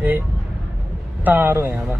ਇਹ ਤਾਂ ਰੋਇਆ ਵਾ।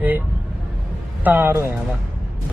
ਇਹ ਤਾਰ ਹੋਇਆ ਵਾ।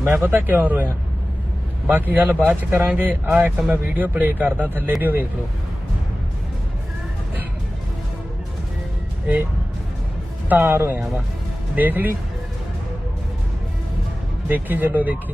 ਮੈਂ ਪਤਾ ਕਿਉਂ ਰੋਇਆ? ਬਾਕੀ ਗੱਲ ਬਾਅਦ ਚ ਕਰਾਂਗੇ। ਆ ਇੱਕ ਮੈਂ ਵੀਡੀਓ ਪਲੇ ਕਰਦਾ, ਥੱਲੇ ਦੀ ਵੇਖ ਲਓ। ਇਹ ਤਾਰ ਹੋਇਆ ਵਾ। ਦੇਖ ਲਈ? ਦੇਖੀ ਚਲੋ ਦੇਖੀ।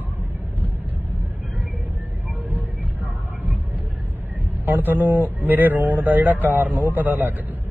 ਹੁਣ ਤੁਹਾਨੂੰ ਮੇਰੇ ਰੋਣ ਦਾ ਜਿਹੜਾ ਕਾਰਨ ਉਹ ਪਤਾ ਲੱਗ ਜੂ।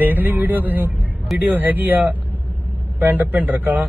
ਦੇਖ ਲਈ ਵੀਡੀਓ ਤੁਸੀਂ। ਵੀਡੀਓ ਹੈਗੀ ਆ ਪਿੰਡ ਭਿੰਡਰ ਕਲਾਂ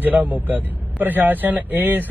ਜ਼ਿਲ੍ਹਾ ਮੋਗਾ ਦੀ। ਪ੍ਰਸ਼ਾਸਨ ਇਸ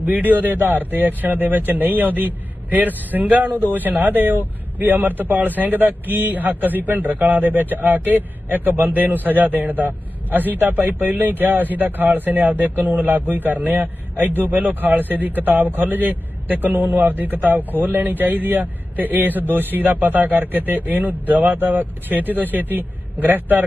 ਵੀਡੀਓ ਦੇ ਆਧਾਰ ਤੇ ਐਕਸ਼ਨ ਦੇ ਵਿੱਚ ਨਹੀਂ ਆਉਂਦੀ। ਫਿਰ ਸਿੰਘਾਂ ਨੂੰ ਦੋਸ਼ ਨਾ ਦਿਓ ਵੀ ਅਮਰਤਪਾਲ ਸਿੰਘ ਦਾ ਕੀ ਹੱਕ ਸੀ ਭਿੰਡਰ ਕਲਾਂ ਦੇ ਵਿੱਚ ਆ ਕੇ ਇੱਕ ਬੰਦੇ ਨੂੰ ਸਜ਼ਾ ਦੇਣ ਦਾ। ਅਸੀਂ ਤਾਂ ਭਾਈ ਪਹਿਲਾਂ ਹੀ ਕਿਹਾ, ਅਸੀਂ ਤਾਂ ਖਾਲਸੇ ਨੇ ਆਪਦੇ ਕਾਨੂੰਨ ਲਾਗੂ ਹੀ ਕਰਨੇ ਆ। ਐਦੋਂ ਪਹਿਲਾਂ ਖਾਲਸੇ ਦੀ ਕਿਤਾਬ ਖੁੱਲ ਜੇ। ਤੇ ਕਾਨੂੰਨ ਨੂੰ ਆਪਦੀ ਕਿਤਾਬ ਖੋਲ ਲੈਣੀ ਚਾਹੀਦੀ ਆ ਤੇ ਇਸ ਦੋਸ਼ੀ ਦਾ ਪਤਾ ਕਰਕੇ ਤੇ ਇਹਨੂੰ ਦਵਾ ਦਵਾ ਛੇਤੀ ਤੋਂ ਛੇਤੀ ਗ੍ਰਿਫਤਾਰ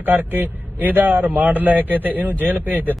ਕਰਕੇ ਇਹਦਾ ਰਿਮਾਂਡ ਲੈ ਕੇ ਤੇ ਇਹਨੂੰ ਜੇਲ੍ਹ ਭੇਜ ਦਿੱਤਾ